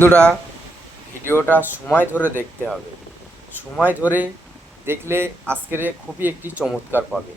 বন্ধুরা, ভিডিওটা সময় ধরে দেখতে হবে। সময় ধরে দেখলে আজকের খুবই একটি চমৎকার পাবে।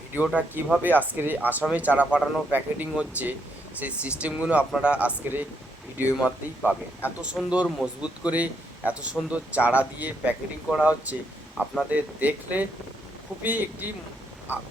ভিডিওটা কীভাবে আজকের আসামে চারা পাঠানো প্যাকেটিং হচ্ছে, সেই সিস্টেমগুলো আপনারা আজকের ভিডিওর মধ্যেই পাবেন। এত সুন্দর মজবুত করে, এত সুন্দর চারা দিয়ে প্যাকেটিং করা হচ্ছে, আপনাদের দেখলে খুবই একটি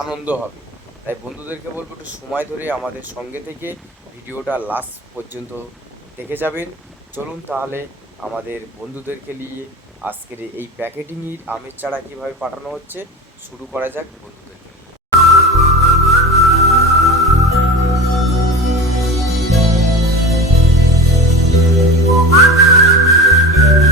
আনন্দ হবে। তাই বন্ধুদেরকে বলব, একটু সময় ধরে আমাদের সঙ্গে থেকে ভিডিওটা লাস্ট পর্যন্ত দেখে যাবেন। চলুন তাহলে আমাদের বন্ধুদেরকে নিয়ে আজকের এই প্যাকেটিংয়ের আমের চারা কীভাবে পাঠানো হচ্ছে, শুরু করা যাক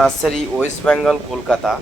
নার্সারি ওয়েস্ট বেঙ্গল, কলকাতা।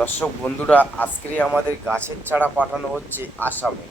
দর্শক বন্ধুরা আজকে আমাদের গাছের চারা পাঠানো হচ্ছে আসামে।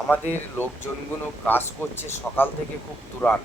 আমাদের লোকজনগুলো কাজ করছে সকাল থেকে খুব তুরান।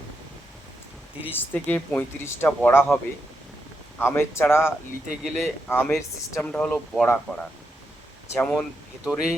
তিরিশ থেকে পঁয়ত্রিশটা বড়া হবে। আমের চারা নিতে গেলে আমের সিস্টেমটা হলো বড়া করা। যেমন ভেতরে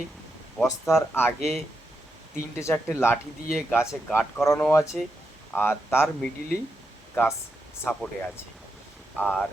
বস্তার আগে তিনটে চারটে লাঠি দিয়ে গাছে গার্ড করানো আছে আর তার মিডিলই গাছ সাপোর্টে আছে। আর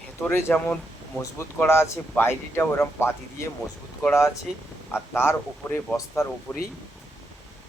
ভেতরে যেমন মজবুত করা আছে বাইরেটাও এরকম পাতি দিয়ে মজবুত করা আছে আর তার উপরে বস্তার উপরেই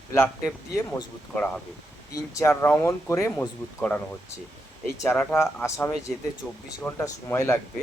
ব্ল্যাক টেপ দিয়ে মজবুত করা হবে। তিন চার রাউন্ড করে মজবুত করানো হচ্ছে। এই চারাটা আসামে যেতে চব্বিশ ঘণ্টা সময় লাগবে।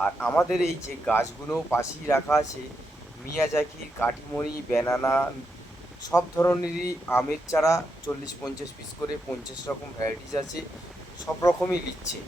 আর আমাদের এই যে গাছগুলো পাশেই রাখা আছে মিয়াজাকির কাটিমণি ব্যানানা সব ধরনেরই আমের চারা চল্লিশ, পঞ্চাশ পিস করে পঞ্চাশ রকম ভ্যারাইটিস আছে, সব রকমই নিচ্ছে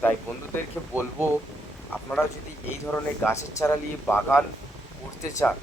তাই বন্ধুদেরকে বলব, আপনারা যদি এই ধরনের গাছের চারা নিয়ে বাগান করতে চান,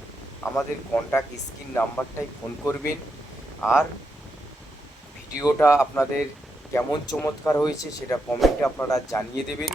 আমাদের কন্ট্যাক্ট স্ক্রিন নাম্বারটাই ফোন করবেন। আর ভিডিওটা আপনাদের কেমন চমৎকার হয়েছে সেটা কমেন্টে আপনারা জানিয়ে দেবেন।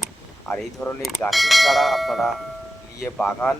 আর এই ধরনের গাছের চারা আপনারা নিয়ে বাগান,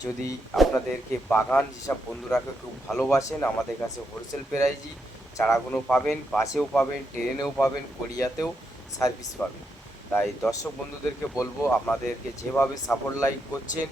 যদি আপনাদেরকে বাগান যেসব বন্ধুরাকে খুব ভালোবাসেন, আমাদের কাছে হোলসেল প্রাইজই চারাগুলো পাবেন, বাসেও পাবেন, ট্রেনেও পাবেন কোরিয়াতেও সার্ভিস পাবেন। তাই দর্শক বন্ধুদেরকে বলব, আপনাদেরকে যেভাবে সাপোর্ট লাইক করছেন,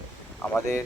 আমাদের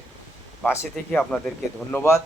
পাশে থেকে আপনাদেরকে ধন্যবাদ।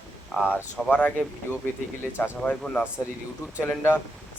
আর সবার আগে ভিডিও পেতে গেলে চাচা ভাইপো নার্সারির ইউটিউব চ্যানেলটা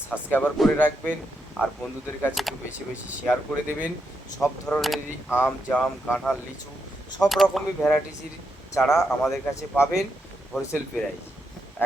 সাবস্ক্রাইবার করে রাখবেন আর বন্ধুদের কাছে একটু বেশি বেশি শেয়ার করে দেবেন। সব ধরনেরই আম, জাম, কাঁঠাল, লিচু, সব রকমই ভ্যারাইটিসের চারা আমাদের কাছে পাবেন হোলসেল প্রাইস।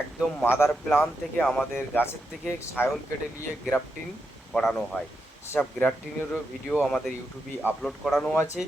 একদম মাদার প্লান থেকে আমাদের গাছের থেকে সায়ন কেটে নিয়ে গ্রাফটিং করানো হয়। সেসব গ্রাফটিংয়েরও ভিডিও আমাদের ইউটিউবে আপলোড করানো আছে।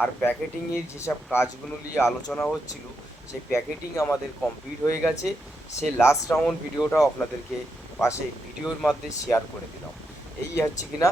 আর প্যাকেটিংয়ের যেসব কাজগুলো নিয়ে আলোচনা হচ্ছিল সেই প্যাকেটিং আমাদের কমপ্লিট হয়ে গেছে, সে লাস্ট রাউন্ড ভিডিওটাও আপনাদেরকে পাশে ভিডিওর মধ্যে শেয়ার করে দিলাম। এই হচ্ছে কিনা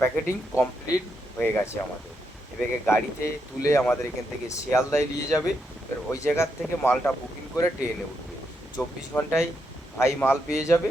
প্যাকেটিং কমপ্লিট হয়ে গেছে আমাদের। এবারে গাড়িতে তুলে আমাদের এখান থেকে শিয়ালদায় নিয়ে যাবে, এবার ওই জায়গার থেকে মালটা বুকিং করে ট্রেনে উঠবে। চব্বিশ ঘন্টায় ভাই মাল পেয়ে যাবে।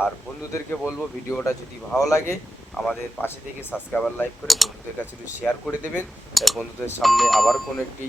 আর বন্ধুদেরকে বলব, ভিডিওটা যদি ভালো লাগে, আমাদের পাশে থেকে সাবস্ক্রাইবার লাইক করে বন্ধুদের কাছে শেয়ার করে দেবেন। তাই বন্ধুদের সামনে আবার কোনো একটি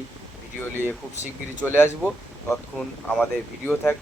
ভিডিও নিয়ে খুব শিগগিরই চলে আসব। ততক্ষণ আমাদের ভিডিও থাক,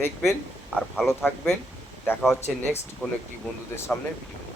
দেখবেন আর ভালো থাকবেন। দেখা হচ্ছে নেক্সট কোনো একটি বন্ধুদের সামনে। ভিডিও